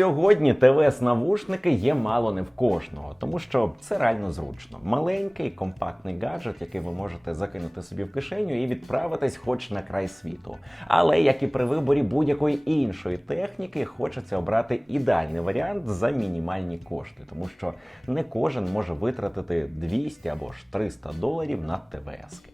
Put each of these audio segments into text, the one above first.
Сьогодні ТВС-навушники є мало не в кожного, тому що це реально зручно. Маленький компактний гаджет, який ви можете закинути собі в кишеню і відправитись хоч на край світу. Але як і при виборі будь-якої іншої техніки, хочеться обрати ідеальний варіант за мінімальні кошти, тому що не кожен може витратити 200 або ж 300 доларів на ТВСки.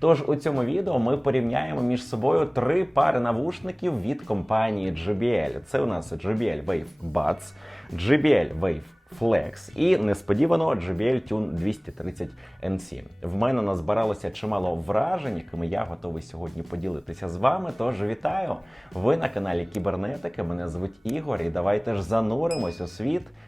Тож у цьому відео ми порівняємо між собою три пари навушників від компанії JBL. Це у нас JBL Wave Buds, JBL Wave Flex і несподівано JBL Tune 230 NC. В мене назбиралося чимало вражень, якими я готовий сьогодні поділитися з вами. Тож вітаю! Ви на каналі Кібернетики. Мене звуть Ігор, і давайте ж зануримось у світ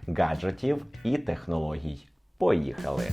гаджетів і технологій. Поїхали!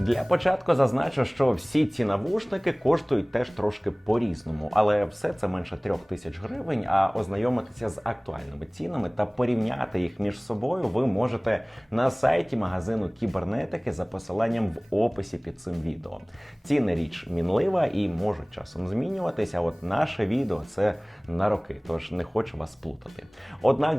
Для початку зазначу, що всі ці навушники коштують теж трошки по-різному, але все це менше трьох тисяч гривень. А ознайомитися з актуальними цінами та порівняти їх між собою ви можете на сайті магазину кібернетики за посиланням в описі під цим відео. Ціни річ мінлива і можуть часом змінюватися. От наше відео це на роки, тож не хочу вас плутати. Однак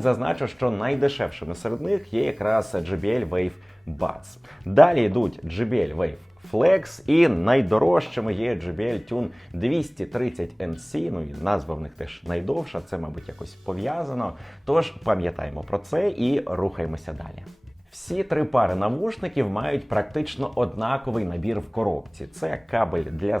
зазначу, що найдешевшими серед них є якраз JBL Wave Buds. Далі йдуть JBL Wave Flex і найдорожчими є JBL Tune 230 NC. Ну і назва в них теж найдовша. Це, мабуть, якось пов'язано. Тож пам'ятаємо про це і рухаємося далі. Всі три пари навушників мають практично однаковий набір в коробці. Це кабель для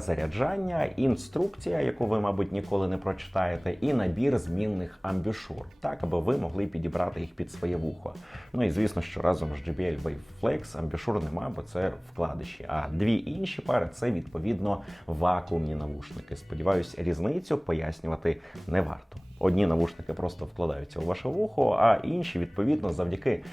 заряджання, інструкція, яку ви, мабуть, ніколи не прочитаєте, і набір змінних амбішур, так аби ви могли підібрати їх під своє вухо. Ну і звісно, що разом з JBL Wave Flex амбішур нема, бо це вкладиші. А дві інші пари це відповідно вакуумні навушники. Сподіваюсь, різницю пояснювати не варто. Одні навушники просто вкладаються у ваше вухо, а інші, відповідно, завдяки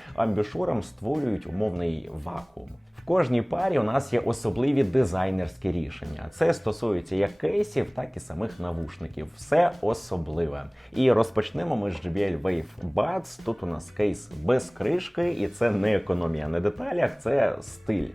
амбішурам створюють умовний вакуум. В кожній парі у нас є особливі дизайнерські рішення. Це стосується як кейсів, так і самих навушників. Все особливе. І розпочнемо ми з JBL Wave Buds. Тут у нас кейс без кришки, і це не економія на деталях, це стиль.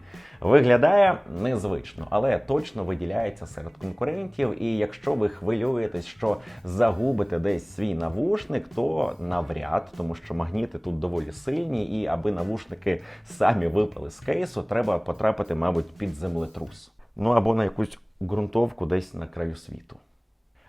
Виглядає незвично, але точно виділяється серед конкурентів. І якщо ви хвилюєтесь, що загубите десь свій навушник, то навряд, тому що магніти тут доволі сильні, і аби навушники самі випали з кейсу, треба потрапити, мабуть, під землетрус. Ну або на якусь ґрунтовку десь на краю світу.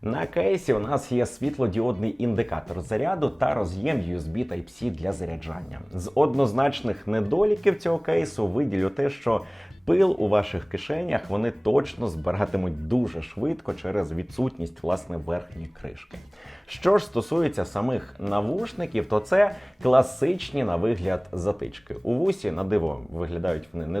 На кейсі у нас є світлодіодний індикатор заряду та роз'єм USB Type-C для заряджання. З однозначних недоліків цього кейсу виділю те, що пил у ваших кишенях вони точно збиратимуть дуже швидко через відсутність власне верхньої кришки. Що ж стосується самих навушників, то це класичні на вигляд затички. У вусі на диво виглядають вони не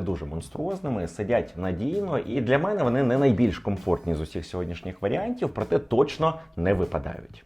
дуже монструозними, сидять надійно, і для мене вони не найбільш комфортні з усіх сьогоднішніх варіантів, проте точно не випадають.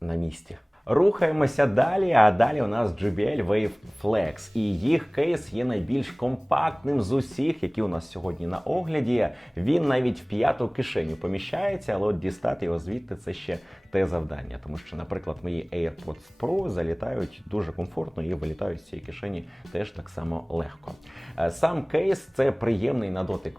На місці. Рухаємося далі, а далі у нас JBL Wave Flex. І їх кейс є найбільш компактним з усіх, які у нас сьогодні на огляді. Він навіть в п'яту кишеню поміщається, але от дістати його звідти це ще те завдання. Тому що, наприклад, мої AirPods Pro залітають дуже комфортно і вилітають з цієї кишені теж так само легко. Е, Сам кейс це приємний на дотик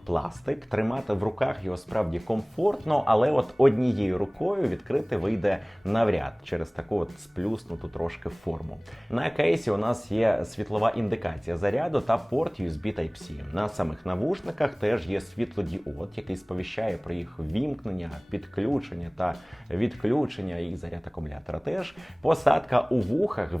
пластик. Тримати в руках його справді комфортно, але от однією рукою відкрити вийде навряд через таку от сплюснуту трошки форму. На кейсі у нас є світлова індикація заряду та порт USB Type-C. На самих навушниках теж є світлодіод, який сповіщає про їх вімкнення, підключення та відключення і заряд акумулятора. Теж посадка у вухах в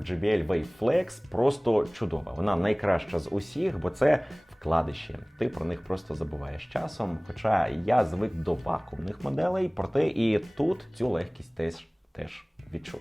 JBL Wave просто чудова. Вона найкраща з усіх, бо це вкладиші. Ти про них просто забуваєш часом. Хоча я звик до вакуумних моделей, проте і тут цю легкість теж теж відчув.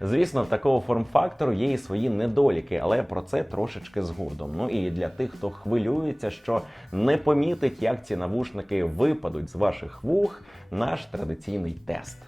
Звісно, в такого форм-фактору є і свої недоліки, але про це трошечки згодом. Ну і для тих, хто хвилюється, що не помітить, як ці навушники випадуть з ваших вух, наш традиційний тест.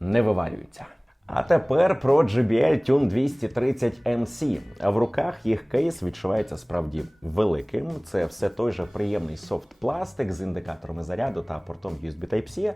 Не вивалюються. А тепер про JBL Tune 230 NC. В руках їх кейс відчувається справді великим. Це все той же приємний софт пластик з індикаторами заряду та портом USB Type-C.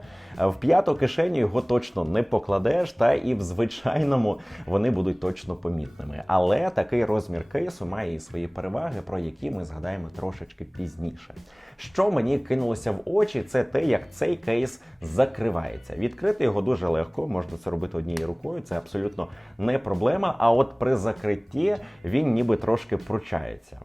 В п'яту кишеню його точно не покладеш, та і в звичайному вони будуть точно помітними. Але такий розмір кейсу має і свої переваги, про які ми згадаємо трошечки пізніше. Що мені кинулося в очі, це те, як цей кейс закривається. Відкрити його дуже легко, можна це робити однією рукою, це абсолютно не проблема. А от при закритті він ніби трошки пручається.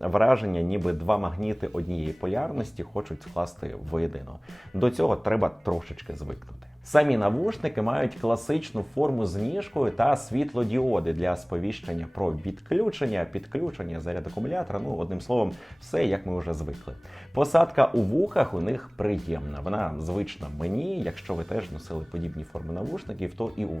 Враження, ніби два магніти однієї полярності хочуть скласти воєдино. До цього треба трошечки звикнути. Самі навушники мають класичну форму з та світлодіоди для сповіщення про відключення, підключення, заряд акумулятора. Ну, одним словом, все як ми вже звикли. Посадка у вухах у них приємна. Вона звична мені. Якщо ви теж носили подібні форми навушників, то і у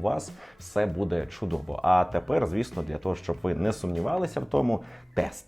вас все буде чудово. А тепер, звісно, для того, щоб ви не сумнівалися в тому, тест.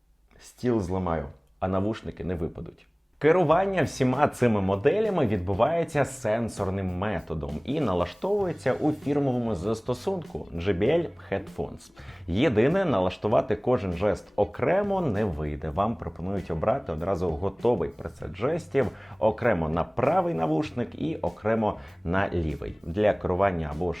Стіл зламаю, а навушники не випадуть. Керування всіма цими моделями відбувається сенсорним методом і налаштовується у фірмовому застосунку JBL Headphones. Єдине, налаштувати кожен жест окремо не вийде. Вам пропонують обрати одразу готовий пресет жестів окремо на правий навушник і окремо на лівий для керування або ж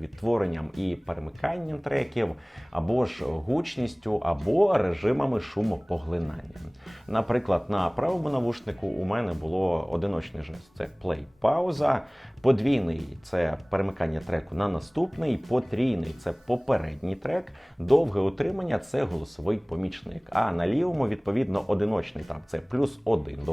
відтворенням і перемиканням треків, або ж гучністю, або режимами шумопоглинання. Наприклад, на правому навушнику у мене було одиночний жест: це плей, пауза. Подвійний це перемикання треку на наступний, потрійний це попередній трек. Довге утримання це голосовий помічник. А на лівому, відповідно, одиночний тап це плюс один до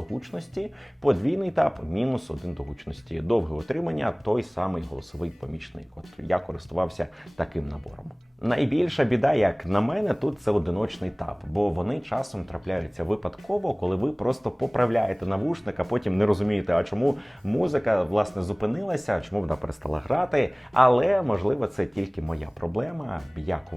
гучності, подвійний тап мінус один до гучності. Довге утримання той самий голосовий помічник. От я користувався таким набором. Найбільша біда, як на мене, тут це одиночний тап, бо вони часом трапляються випадково, коли ви просто поправляєте навушник, а потім не розумієте, а чому музика власне зупинилася, чому вона перестала грати. Але можливо це тільки моя проблема. Як у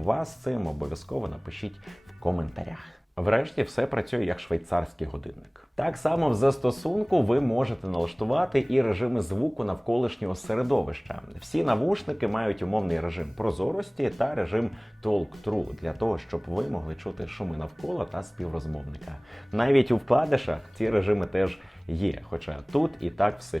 вас цим обов'язково напишіть в коментарях. Врешті все працює як швейцарський годинник. Так само в застосунку ви можете налаштувати і режими звуку навколишнього середовища. Всі навушники мають умовний режим прозорості та режим Talk True для того, щоб ви могли чути шуми навколо та співрозмовника. Навіть у вкладишах ці режими теж є, хоча тут і так все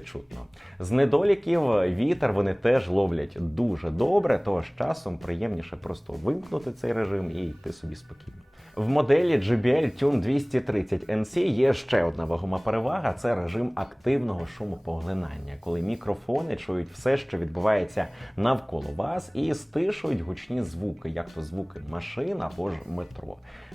чутно. З недоліків вітер вони теж ловлять дуже добре, тож часом приємніше просто вимкнути цей режим і йти собі спокійно. В моделі JBL Tune 230 NC є ще одна вагома перевага: це режим активного шумопоглинання, коли мікрофони чують все, що відбувається навколо вас, і стишують гучні звуки, як то звуки машин або ж метро.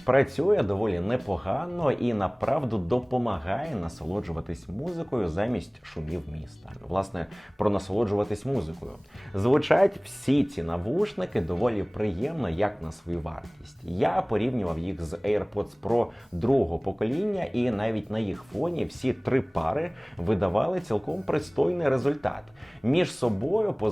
Працює доволі непогано і направду допомагає насолоджуватись музикою замість шумів міста. Власне, про насолоджуватись музикою. Звучать всі ці навушники доволі приємно, як на свою вартість. Я порівнював їх з AirPods Pro другого покоління, і навіть на їх фоні всі три пари видавали цілком пристойний результат. Між собою по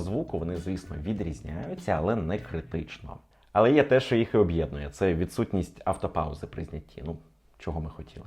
звуку вони, звісно, відрізняються, але не критично. Але є те, що їх і об'єднує: це відсутність автопаузи при знятті. Ну, чого ми хотіли.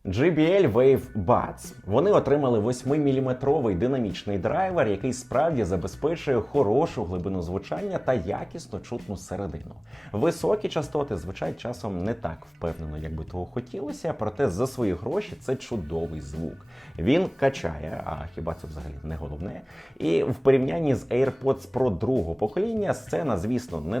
JBL Wave Buds. Вони отримали 8-мм динамічний драйвер, який справді забезпечує хорошу глибину звучання та якісно чутну середину. Високі частоти звучать часом не так впевнено, як би того хотілося, проте за свої гроші це чудовий звук. Він качає, а хіба це взагалі не головне? І в порівнянні з AirPods Pro другого покоління сцена, звісно, не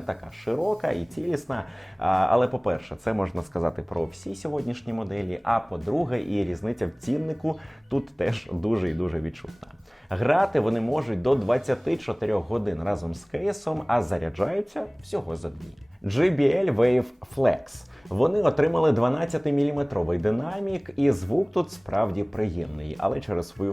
така широка і цілісна. Але, по-перше, це можна сказати про всі сьогоднішні моделі. А по-друге, і різниця в ціннику тут теж дуже і дуже відчутна. Грати вони можуть до 24 годин разом з кейсом, а заряджаються всього за дві. JBL Wave Flex. Вони отримали 12-мм динамік, і звук тут справді приємний, але через свою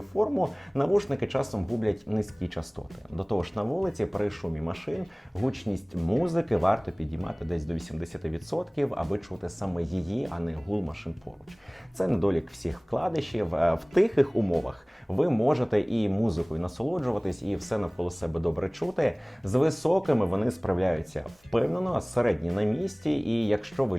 форму навушники часом гублять низькі частоти. До того ж, на вулиці при шумі машин гучність музики варто підіймати десь до 80%, аби чути саме її, а не гул машин поруч. Це недолік всіх вкладишів. В тихих умовах ви можете і музикою насолоджуватись, і все навколо себе добре чути. З високими вони справляються впевнено, середні на місці. І якщо ви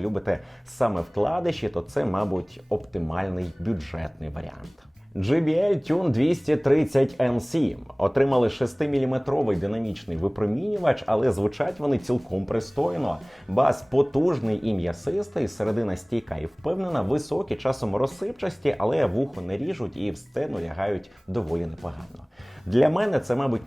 любите саме вкладиші, то це, мабуть, оптимальний бюджетний варіант. JBL Tune 230 NC отримали 6-мм динамічний випромінювач, але звучать вони цілком пристойно. Бас потужний і м'ясистий, середина стійка і впевнена, високі, часом розсипчасті, але вухо не ріжуть і в сцену лягають доволі непогано. Для мене це, мабуть,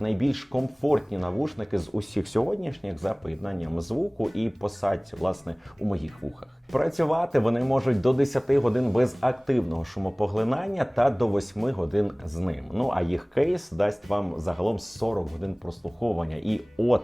найбільш комфортні навушники з усіх сьогоднішніх за поєднанням звуку і посадці, власне, у моїх вухах. Працювати вони можуть до 10 годин без активного шумопоглинання та до 8 годин з ним. Ну а їх кейс дасть вам загалом 40 годин прослуховування. І от,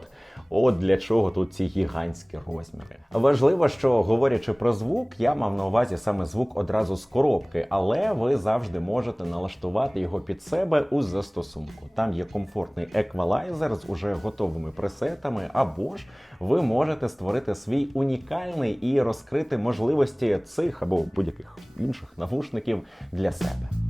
от для чого тут ці гігантські розміри. Важливо, що говорячи про звук, я мав на увазі саме звук одразу з коробки, але ви завжди можете налаштувати його під себе у застосунку. Там є комфортний еквалайзер з уже готовими пресетами, або ж ви можете створити свій унікальний і розкрити можливості цих або будь-яких інших навушників для себе.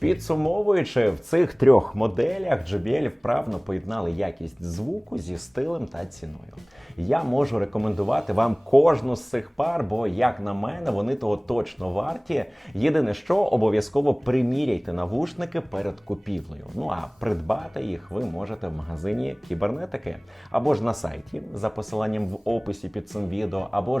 Підсумовуючи, в цих трьох моделях JBL вправно поєднали якість звуку зі стилем та ціною. Я можу рекомендувати вам кожну з цих пар, бо, як на мене, вони того точно варті. Єдине, що обов'язково приміряйте навушники перед купівлею. Ну а придбати їх ви можете в магазині кібернетики або ж на сайті за посиланням в описі під цим відео, або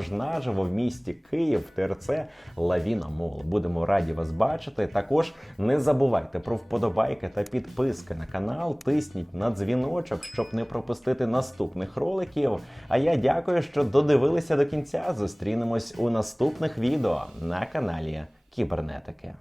ж наживо в місті Київ ТРЦ Лавіна Мол. Будемо раді вас бачити. Також не забувайте про вподобайки та підписки на канал. Тисніть на дзвіночок, щоб не пропустити наступних роликів. А я дякую, що додивилися до кінця. Зустрінемось у наступних відео на каналі Кібернетики.